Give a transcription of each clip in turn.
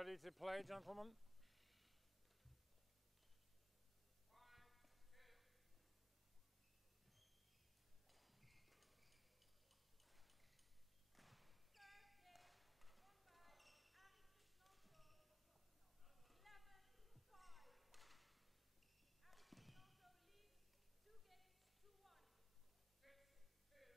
Ready to play, gentlemen?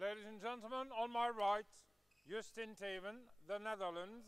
Ladies and gentlemen, on my right, Justin Teeuwen, the Netherlands.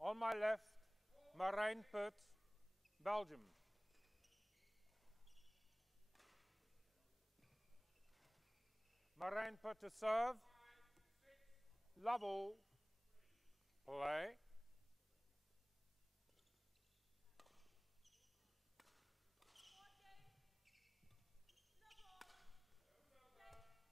On my left, Marijn Put, Belgium. Marijn Put to serve. Level. Play.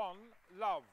One, love.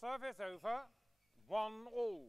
Service over, one all.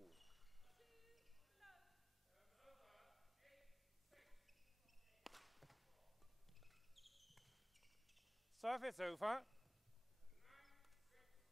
Service over,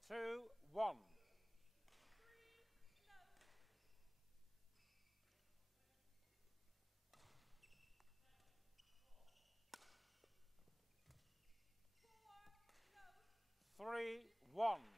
two, one. Three, one.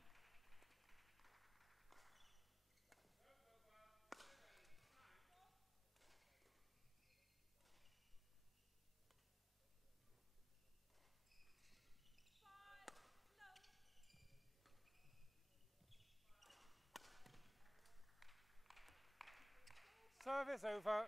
Service over.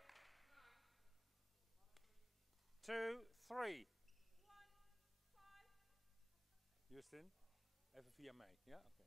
Two, three. Justin, even via mij. Ja, oké.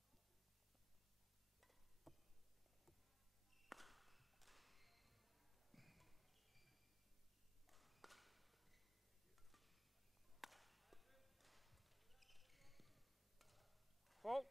Vol.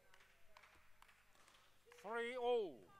Three all.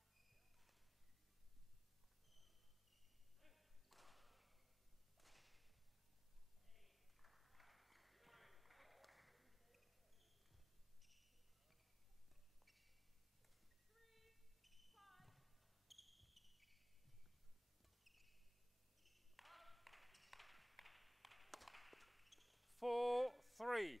Four, three.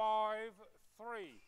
Five, three.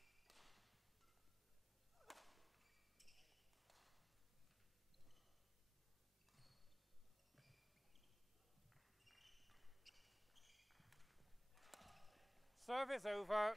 Service over.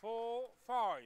Four, five.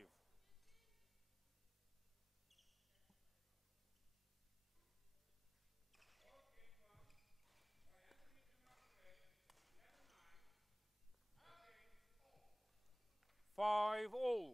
Five all.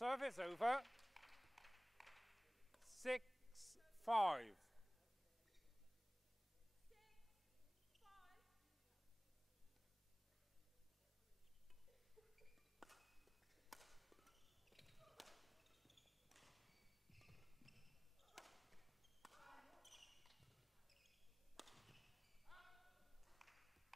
Service over. Six, five.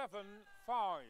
seven five.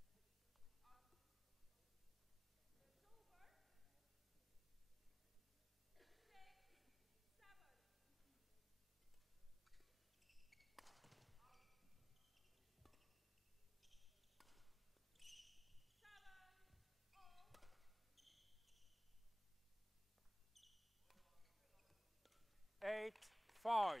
eight, five.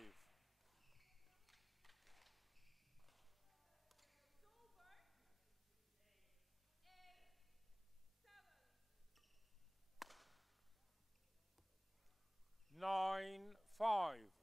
Nine, five.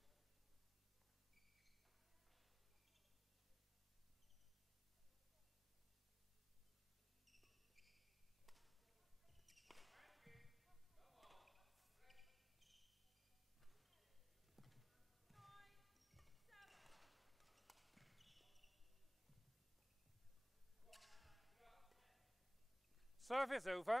Service over.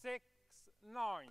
Six, nine.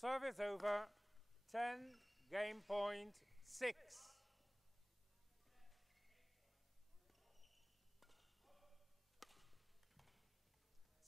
Service over. Ten, game point, six.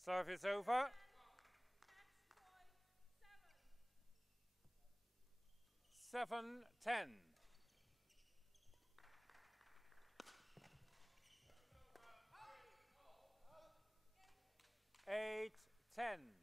Service over. Seven, ten. Eight, ten.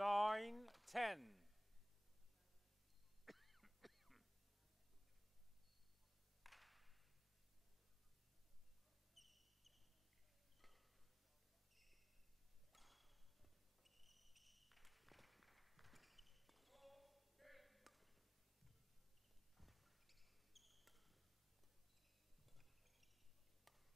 Nine, ten.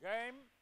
Game.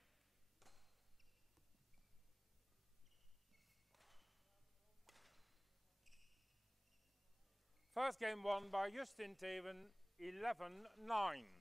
First game won by Justin Teeuwen, 11-9.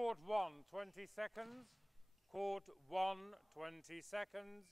Court 1, 20 seconds. Court 1, 20 seconds.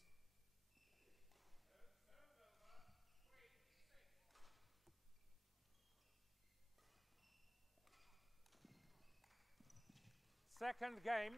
Second game.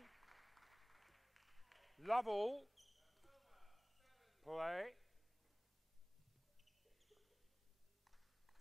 Lovell. Play.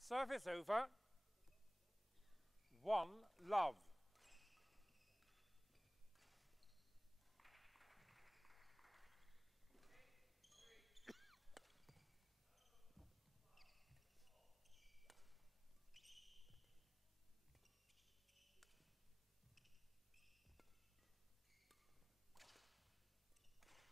Service over. One love.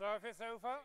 Service over.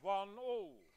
One all.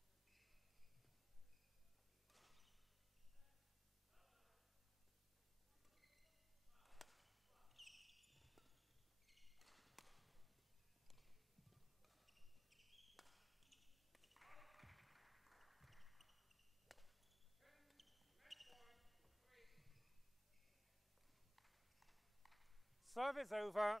Service over.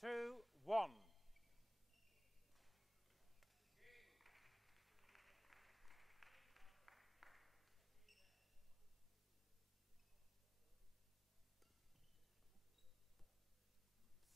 Two, one.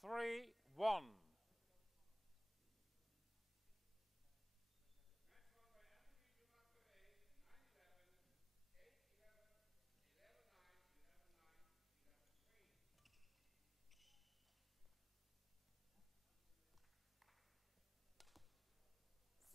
Three, one.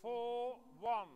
4 1.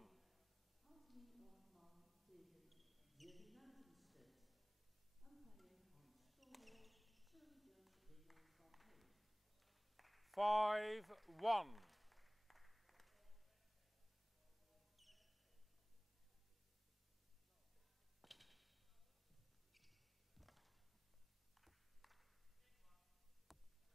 Five one.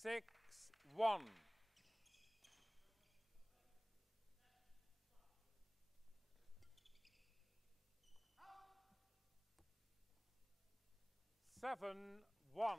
Six one. Seven, one.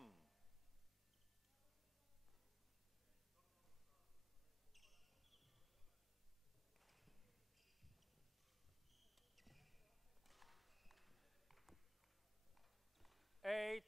Eight,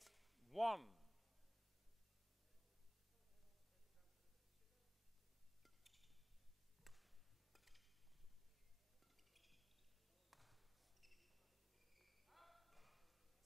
one.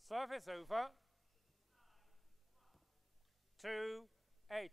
Service over. Two, eight.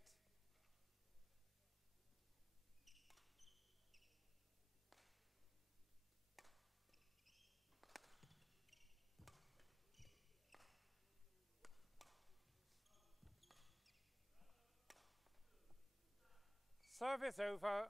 Service over.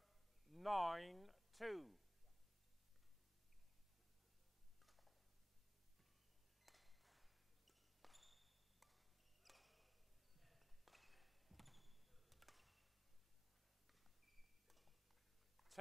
Nine, two.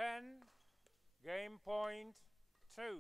Ten, game point, two.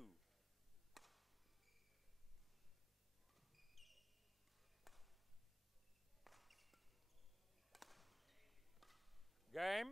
Game.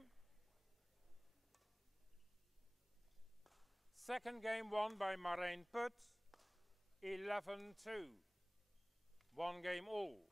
Second game won by Marijn Put, 11-2. One game all.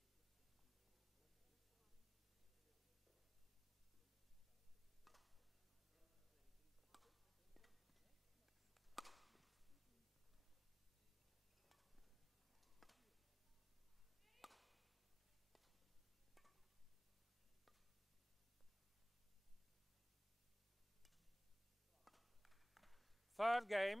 Third game,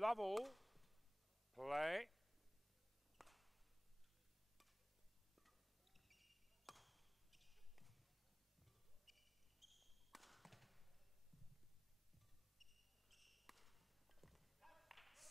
Lovell, play.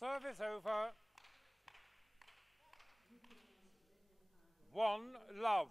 Service over. One love.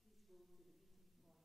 Please go to the meeting point.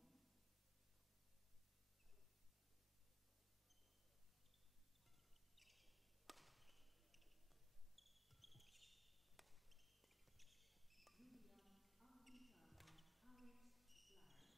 Julian Amputana, Alex Blair,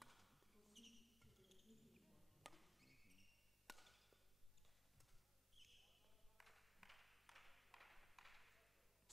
proceed to the meeting point, please.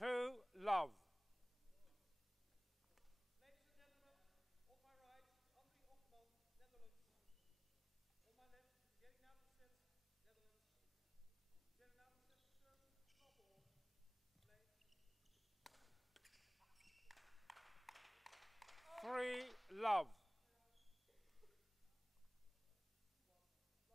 Two love.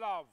Love.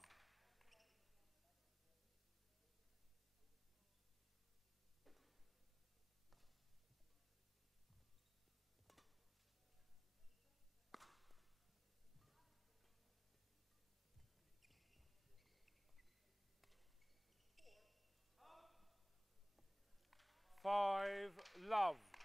Five, love.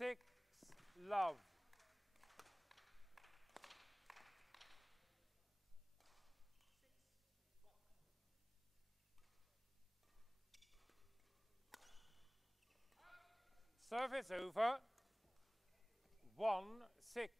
Six, love. Service over. One, six.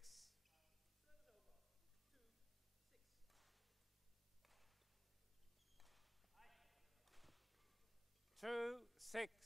Two, six.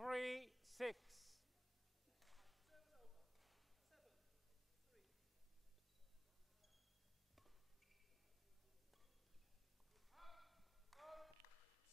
Three, six.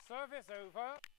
Service over.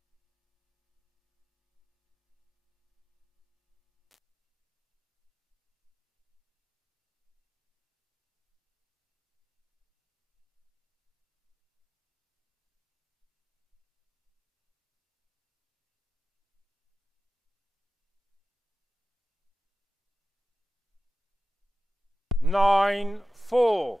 Nine, four.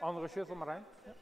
Andere shuttle, Marijn. Ja.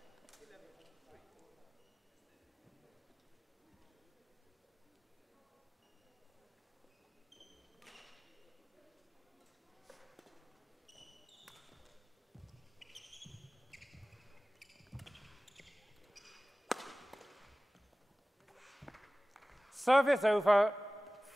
Service over,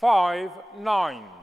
five, nine.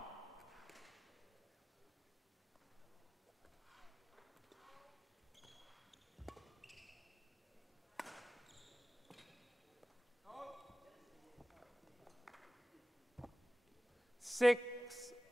Six,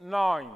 nine.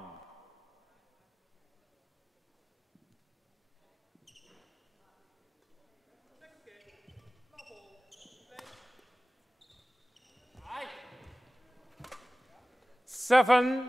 Seven,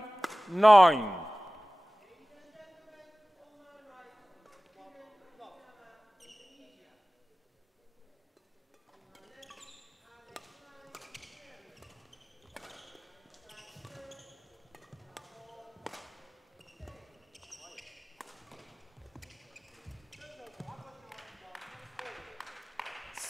nine.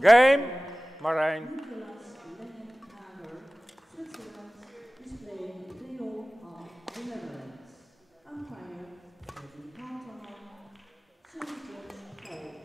de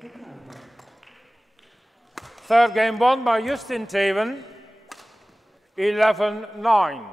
Kuyper. Third game won by Justin Teeuwen, 11 9.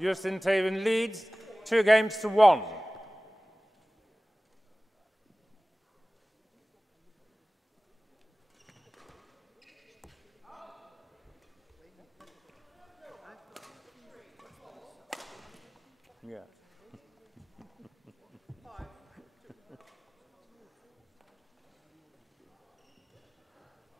Justin Teeuwen leads two games to one.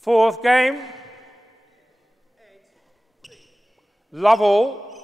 Fourth game. Lovell.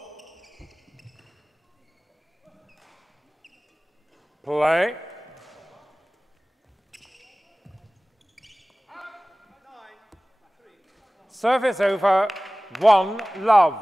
Play. Service over. One love.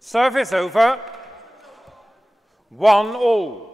Service over. One all.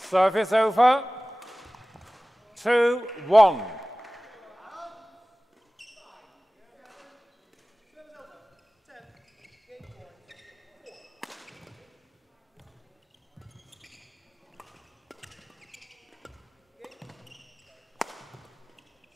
Service over. Two, one.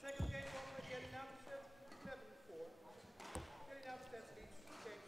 Second game over, getting out of set, seven four. Getting out of set leads games.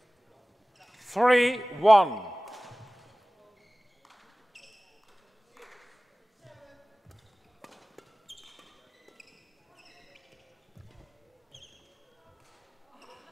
Three, one.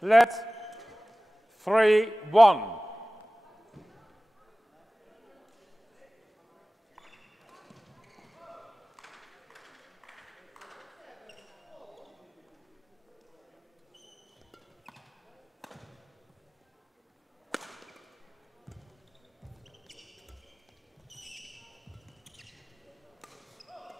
Let three, one.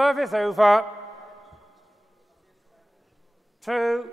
Service over. Two,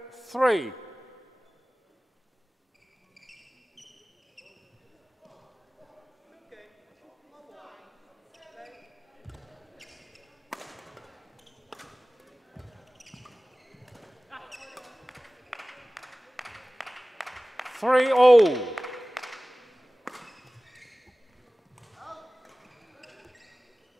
three all.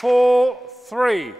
Four, three.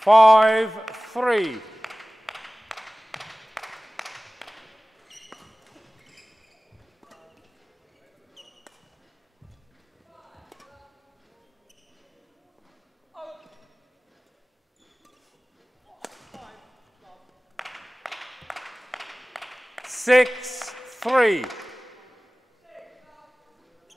Five, three. Six, three.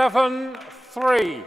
Seven three.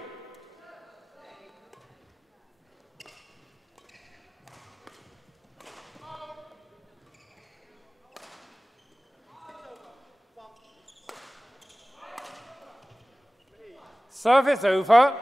Service over.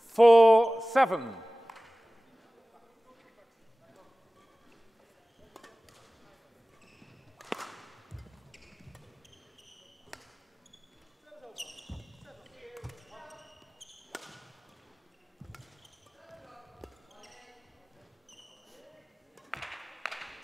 Four seven.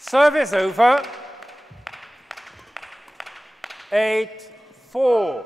Service over. Eight four.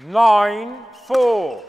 Nine four.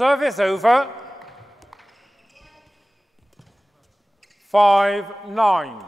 Service over. Five nine.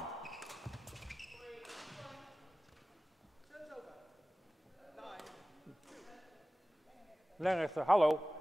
Lennart, hallo.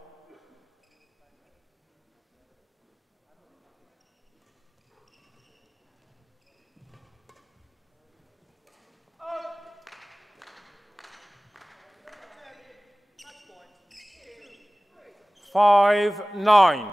Five nine.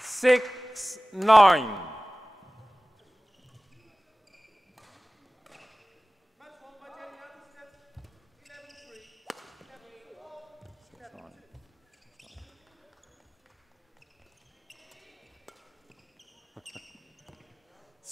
Six nine. Match won by the United States 11 3, 11 4.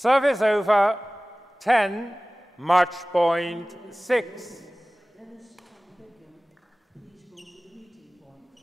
Service over. Ten. Match point six. Dennis van Beckham, please go to the meeting point.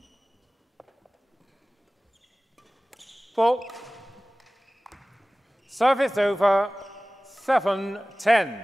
Full. Service over. Seven ten.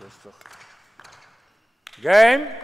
Rustig. Game.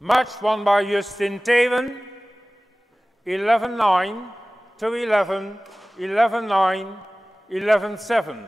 Match won by Justin Teeuwen. 11 9 to 11, 11 9, 11 7.